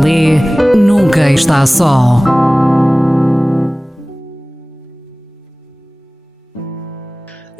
lê nunca está só.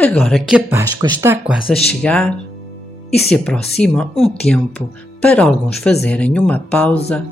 Agora que a Páscoa está quase a chegar e se aproxima um tempo para alguns fazerem uma pausa,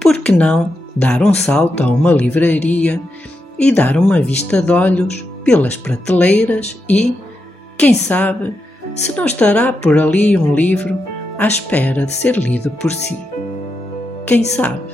por que não dar um salto a uma livraria e dar uma vista de olhos pelas prateleiras e, quem sabe, se não estará por ali um livro à espera de ser lido por si. Quem sabe?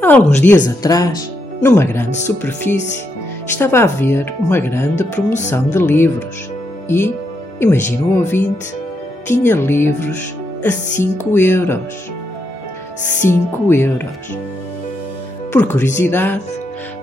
Há alguns dias atrás, numa grande superfície, estava a haver uma grande promoção de livros e, imagina o ouvinte, tinha livros a 5 euros. 5 euros. Por curiosidade,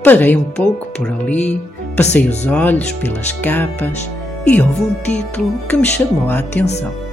parei um pouco por ali, passei os olhos pelas capas e houve um título que me chamou a atenção: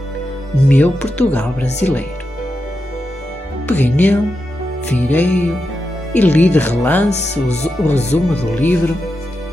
Meu Portugal Brasileiro. Peguei nele, virei-o e li de relance o resumo do livro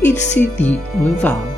e decidi levá-lo.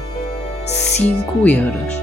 5 euros.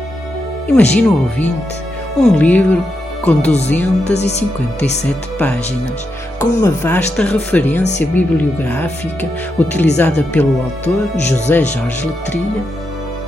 Imagina o ouvinte, um livro com 257 páginas, com uma vasta referência bibliográfica utilizada pelo autor José Jorge Letria,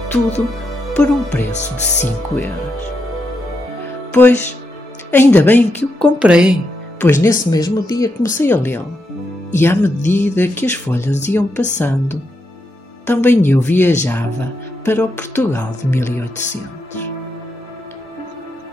tudo por um preço de 5 euros. Pois, ainda bem que o comprei, pois nesse mesmo dia comecei a lê-lo, e à medida que as folhas iam passando, também eu viajava para o Portugal de 1800.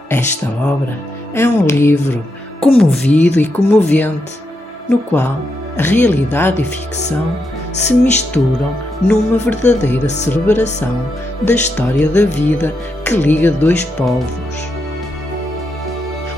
Esta obra é um livro comovido e comovente, no qual a realidade e ficção se misturam numa verdadeira celebração da história da vida que liga dois povos.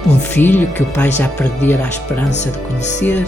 Um filho que o pai já perdera a esperança de conhecer,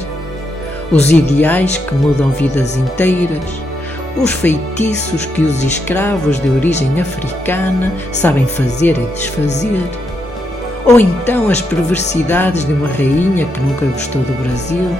os ideais que mudam vidas inteiras, os feitiços que os escravos de origem africana sabem fazer e desfazer, ou então as perversidades de uma rainha que nunca gostou do Brasil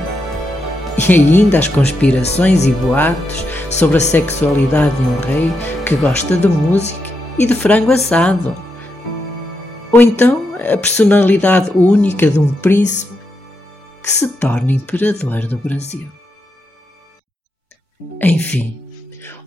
e ainda as conspirações e boatos sobre a sexualidade de um rei que gosta de música e de frango assado. Ou então a personalidade única de um príncipe que se torna imperador do Brasil. Enfim,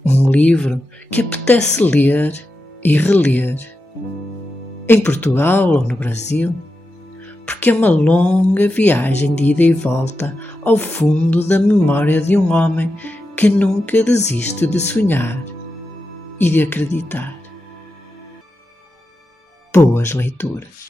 um livro que apetece ler e reler, em Portugal ou no Brasil porque é uma longa viagem de ida e volta ao fundo da memória de um homem que nunca desiste de sonhar e de acreditar. Boas leituras.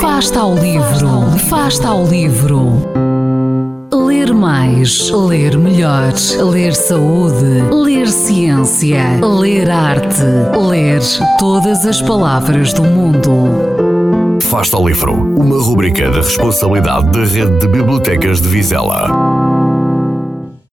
Fasta ao livro, fasta ao livro. Ler mais, ler melhor, ler saúde, ler ciência, ler arte, ler todas as palavras do mundo. Fasta ao livro, uma rubrica de responsabilidade da Rede de Bibliotecas de Vizela.